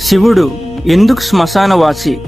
శివుడు ఎందుకు శ్మశానవాసి?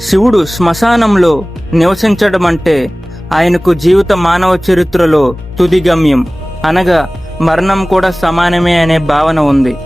శివుడు శ్మశానంలో నివసించడం అంటే ఆయనకు జీవిత మానవ చరిత్రలో తుది గమ్యం. అనగా మరణం కూడా సమానమే అనే భావన ఉంది.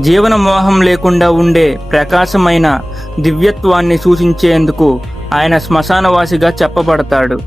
జీవన మోహం లేకుండా ఉండే ప్రకాశమైన దివ్యత్వాన్ని సూచించేందుకు ఆయన శ్మశానవాసిగా చెప్పబడతాడు.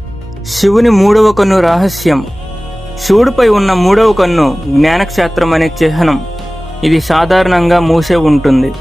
శివుని మూడవ కన్ను రహస్యం. శివుడిపై ఉన్న మూడవ కన్ను జ్ఞానక్షేత్రం అనే చిహ్నం. ఇది సాధారణంగా మూసే ఉంటుంది.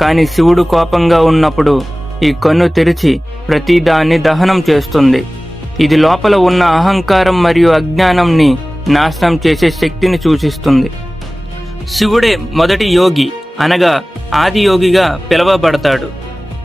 కానీ శివుడు కోపంగా ఉన్నప్పుడు ఈ కన్ను తెరిచి ప్రతిదాన్ని దహనం చేస్తుంది. ఇది లోపల ఉన్న అహంకారం మరియు అజ్ఞానంని నాశనం చేసే శక్తిని సూచిస్తుంది. శివుడే మొదటి యోగి అనగా ఆది యోగిగా పిలువబడతాడు.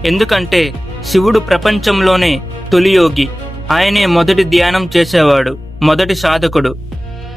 ఎందుకంటే శివుడు ప్రపంచంలోనే తొలి యోగి. ఆయనే మొదటి ధ్యానం చేసేవాడు మొదటి సాధకుడు.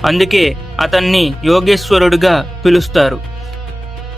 అందుకే అతన్ని యోగేశ్వరుడుగా పిలుస్తారు.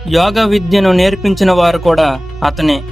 యోగ విద్యను నేర్పించిన వారు కూడా అతనే.